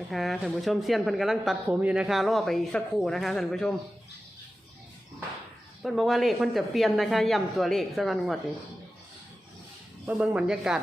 นะคะท่านผู้ชมเซียนเพิ่นกำลังตัดผมอยู่นะคะรอไปอีกสักครู่นะคะท่านผู้ชมเพิ่นบอกว่าเลขเพิ่นจะเปลี่ยนนะคะย้ำตัวเลขสักวันงวดนี้มาเบิ่งบรรยากาศ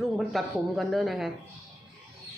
ลุงเพิ่นตัดผมก่อนเด้อนะคะ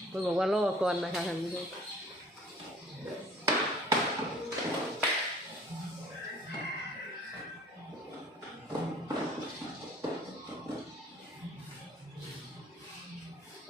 เพิ่นบอกว่ารอก่อนนะคะท่านผู้ชม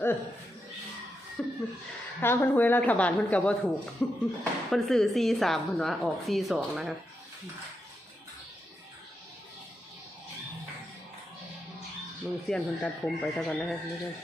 เออทางเพิ่นหวยรัฐบาลเพิ่นก็บ่ถูกเพิ่นซื้อ43เพิ่นว่าออก42นะคะลุงเซียนเพิ่นตัดผมไปซะก่อนนะคะท่านผู้ชม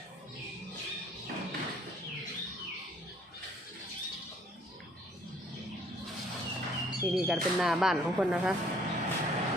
ที่นี่กันเป็นนาบ้านของคนนะคะ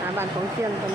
นาบ้านของเซียนเพิ่น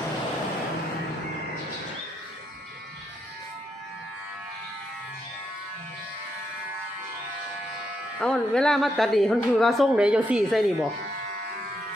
เอาเวลามาตัดนี่คนคือว่าส่งไหนเจ้าสี่ใส่นี่บอก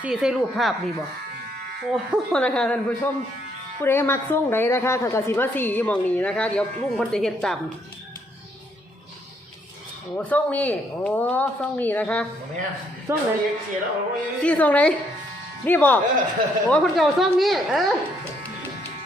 สี่ใส่รูปภาพนี่บอกโอ้นะคะท่านผู้ชมผู้ใดมักส่งไหนนะคะถ้ากสิมาสี่อยู่มองนี้นะคะ เดี๋ยวลุงคนจะเฮ็ดจำโอ้ส่งนี่โอ้ส่งนี่นะคะส่งไหนเสียแล้วโอ้ยสี่ส่งไหนนี่บอกโอ้คนเก่าส่งนี่เออ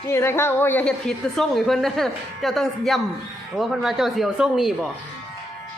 นี่นะคะโอ้อย่าเฮ็ดผิดส่งอีกเพิ่นนะเจ้าต้องย้ำโอ้เพิ่นว่าเจ้าเสียวส่งนี่บอก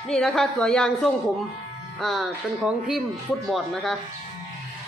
นี่นะคะ ตัวอย่างทรงผม อ่า เป็นของทีมฟุตบอลนะคะ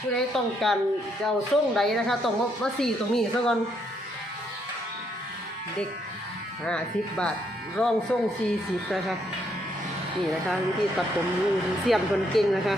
ผู้ใดต้องการจะเอาทรงใดนะคะ ต้องมามาสี่ตรงนี้ซะก่อน เด็กห้าสิบบาท ร่องทรงสี่สิบนะคะ นี่นะคะวิธีตัดผมเสียมคนเก่งนะคะ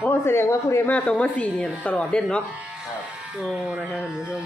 โอ้แสดงว่าผู้ใดมาตรงมาสี่เนี่ยตลอดเด่นเนาะครับโอ้นะคะท่านผู้ชม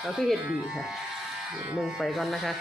เราคือเห็ดดีค่ะลงไปก่อนนะคะ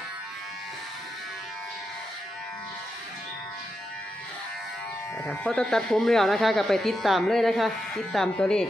นะคะพอจะตัดผมแล้วนะคะก็ไปติดตามเลยนะคะ ติดตามตัวเลข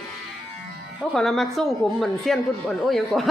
เพราขอละมักส่งผมเหมือนเซียนฟุตบอลโอ้ยังกว่า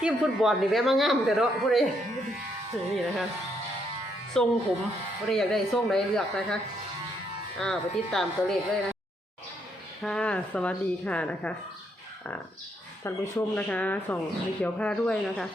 ทีมฟุตบอลนี่แวะมางามแต่เนาะผู้ใดนี่นะคะทรงผมผู้ใดอยากได้ทรงใดเลือกนะคะอ้าวไปติดตามตัวเลขเลยนะค่ะสวัสดีค่ะนะคะอ่าท่านผู้ชมนะคะส่องในเขียวผ้าด้วยนะคะ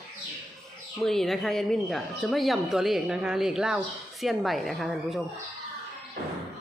มือนี้นะคะยันมินก็จะไม่ย่ำตัวเลขนะคะเลขเล่าเซียนใบนะคะท่านผู้ชม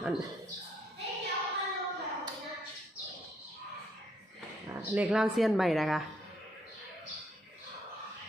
อันเลขเล่าเซียนใหม่นะคะ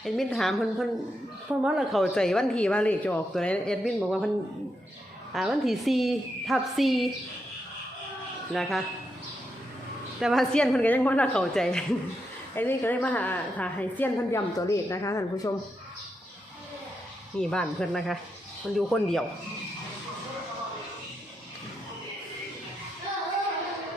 เอ็ดมินถามเพิ่นเพิ่นเพิ่นว่าเราเข้าใจวันที่ว่าเลขจะออกตัวไหนเอ็ดมินบอกว่าเพิ่นอ่าวันที่สี่ทับสี่นะคะ แต่ว่าเซียนเพิ่นก็ยังบ่ได้เข้าใจเอ็ดมินก็เลยมาหาหาให้เซียนเพิ่นย้ำตัวเลขนะคะท่านผู้ชมนี่บ้านเพิ่นนะคะ มันอยู่คนเดียว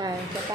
ไปจะไป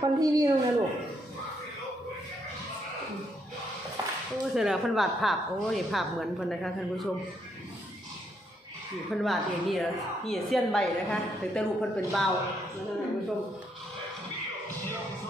คนที่นี่ลงนะลูกโอ้เสร็จแล้วพันวาดภาพโอ้ยภาพเหมือนพิ่นนะคะท่านผู้ชมนี่พันวาดเองนี่แล้วนี่เสี้ยนใบนะคะแต่แต่รูปเพิ่นเป็นเบาท่านผู้ชม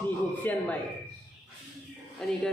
นี่รูปเสี้ยนใบอันนี้ก็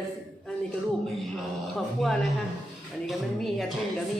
อันนี้ก็รูปครอบครัวนะคะ อันนี้ก็มันมีแอดมินก็มี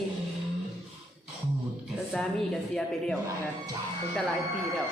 แล้วสามีก็เสียไปแล้วนะคะเป็นแต่หลายปีแล้ว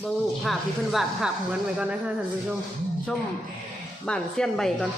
เบิ่งรูปภาพที่เพิ่นวาดภาพเหมือนไว้ก่อนนะคะท่านผู้ชมชมบ้านเสี้ยนใบก่อน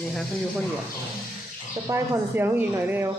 นี่ค่ะเพิ่นอยู่คนเดียวจะป้ายคอนเสียงลงอีกหน่อยเร็ว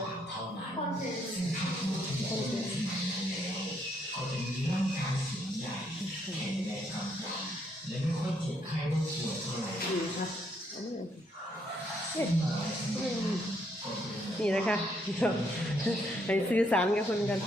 ดีค่ะอันนี้เอ๊ะอืมนี่นะคะไปสื่อสารกับคนกัน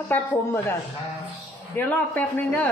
ก็ตัดผมมาจ้ะเดี๋ยวรอแป๊บหนึงเด้อ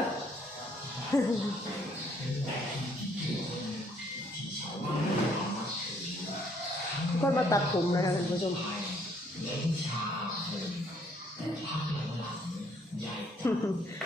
คนมาตัดผมนะคะท่านผู้ชม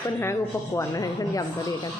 ปัญหาอุปกรณ์นะคะท่านยำตัวเดียกัน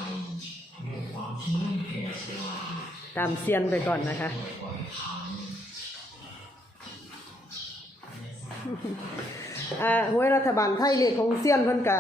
ตามเซียนไปก่อนนะคะ อ่าหวยรัฐบาลไทยเลขของเซียนเพิ่นกะ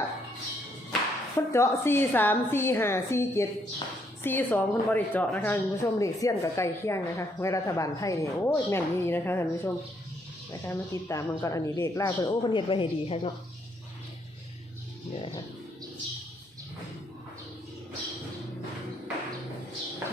เพิ่นเจาะสี่สามสี่ห้าสี่เจ็ดสี่สองเพิ่นบริเจาะนะคะคุณผู้ชมเลขเซียนกับไก่เคียงนะคะหวยรัฐบาลไทยเนี่ยโอ้ยแม่นดีนะคะท่านผู้ชมนะคะมาติดตามมันก่อนอันนี้เลขล่าเพิ่นโอ้เพิ่นเฮ็ดไว้ให้ดีค่ะเนาะเนี่ยนะคะ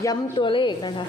ย้ำตัวเลขนะคะ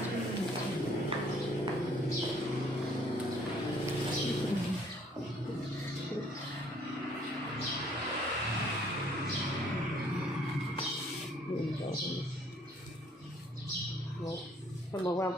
ท่านบอกว่า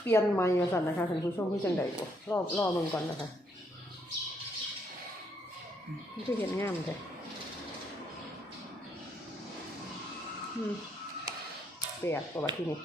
เปลี่ยนใหม่มาสั่นนะคะท่านผู้ชมผู้จังใดบ่รอบรอบลงก่อนนะคะนี่คือเห็นง่ามเลยแปลกกว่าที่นี่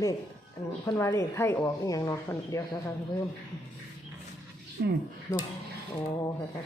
เลขอันเพันว่าเลขไทยออกอีหยังเนาะเพิ่นเดี๋ยวนะคะท่านผู้ชมอืมเนาะโอ้นะคะ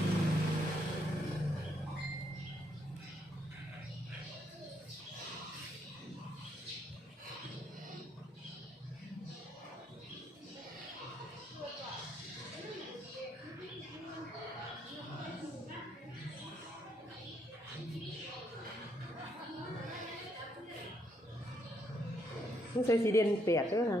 ต้องใส่สีเด่นแปดด้วยค่ะ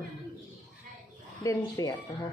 เด่นแปดนะคะ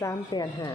สามแปดห้า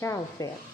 เก้าแปด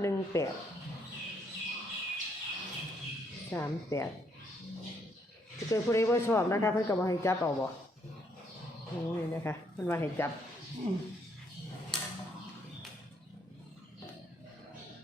หนึ่งแปดสามแปดจะเจอผู้ใดว่าชอบนะคะเพิ่อนก็บอกให้จับเอาบ่โอ้ยนะคะเพิ่นว่าให้จับ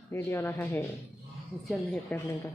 เดียวเดียวนะคะเห็นเชื่อมเห็ดแป๊บหนึงก่อน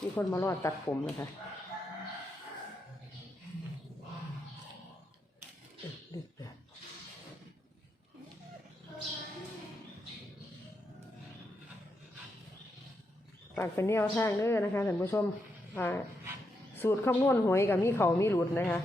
มีคนมารอดตัดผมนะคะเอ๊ะเลขแปด ฝากเป็นแนวทางเด้อนะคะท่านผู้ชมสูตรคำนวณหวยกับมีเขามีหลุดนะคะ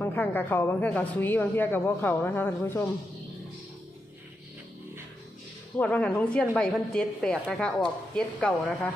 บางครั้งกับเขาบางครั้งกับซุยบางเที่ยกับว่าเขานะคะท่านผู้ชมงวดวันหันของเซียนใบพันเจ็ดแปดนะคะ ออกเจ็ดเก่านะคะ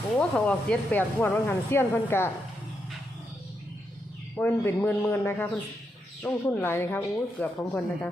โอ้เขาออกเจ็ดแปดงวดวันหันเซียนพันกะเนเป็นหมื่นหมื่นนะคะพิ่นลงทุนหลายนะคะอู้เกือบของคนนะคะ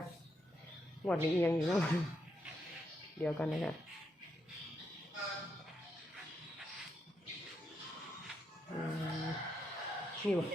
งวดนี้อียังอยู่เนาะเดียวกันนะคะ นี่วะ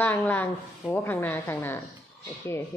ล่างล่างโอ้ข้างหน้าข้างหน้าโอเคโอเค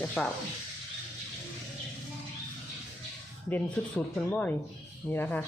จะฝาเด่นสุดๆคนบ่นี่นี่นะคะ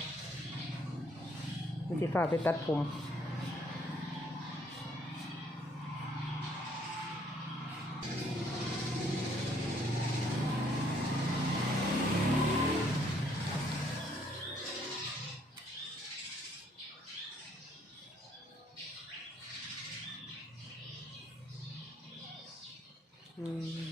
มันจะฝาไปตัดผม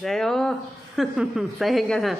ใส่โอ้ใส่เห็นกันฮะ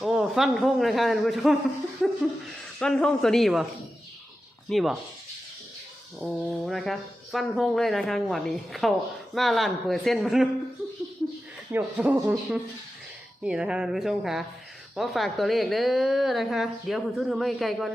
โอ้ฟันทงนะคะท่านผู้ชมฟันทงตัวนี้บ่นี่บ่โอ้นะคะ ฟันทงเลยนะคะงวดนี้ เขามาล้านเปอร์เซ็นมันยกโป่งนี่นะคะท่านผู้ชมค่ะขอฝากตัวเลขเด้อนะคะ เดี๋ยวคุณทุนเขาไม่ไกลก่อน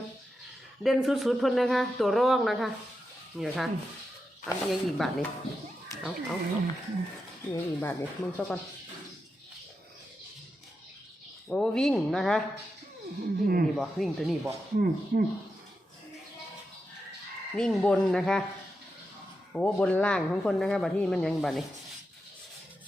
เด่นสุดๆเพิ่นนะคะ ตัวร่องนะคะนี่นะคะ เอาอีกอีกบาทนี่เอาเอาเอาอีกอีกบาทนี่มึงซะก่อนโอ้วิ่งนะคะวิ่งนี่บอกวิ่งตัวนี้บอกวิ่งบนนะคะโอ้บนล่างของคนนะคะบัดที่มันยังบัดนี่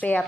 แปด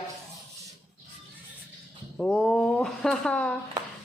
โอ้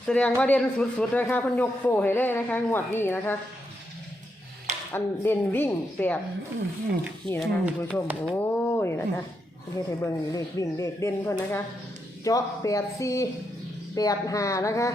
แสดงว่าเด่นสุดๆนะคะพันยกโปให้เลยนะคะงวดนี้นะคะ อันเด่นวิ่งแปดอืมอืมนี่นะคะคุณผู้ชม โอ้ยนะคะเฮ็ดให้เบิ่งนี่เลขวิ่งเลขเด่นเพิ่นนะคะ เจาะแปดสี่แปดห้านะคะ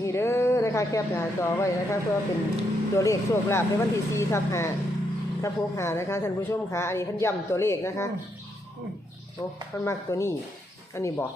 นี่เด้อนะคะแคปหน้าจอไว้นะคะเพื่อเป็นตัวเลขโชคลาภในวันที่4ทับ5ทับ6 5นะคะท่านผู้ชมคะอันนี้เพิ่นย้ำตัวเลขนะคะโอ้เพิ่นมักตัวนี้ อันนี้บอก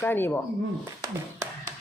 ก็อันนี้บอกอืม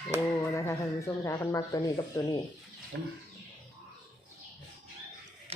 โอ้นะคะท่านผู้ชมคะเพิ่นมักตัวนี้กับตัวนี้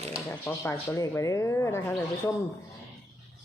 นี่นะคะขอฝากตัวเลขไว้เด้อนะคะท่านผู้ชม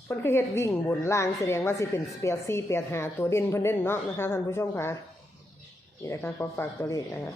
คนคือเฮ็ดวิ่งบนล่างแสดงว่าสิเป็นเปียซี่เปียหาตัวเด่นเพิ่นเด่นเนาะนะคะท่านผู้ชมค่ะนี่นะคะขอฝากตัวเลขนะคะ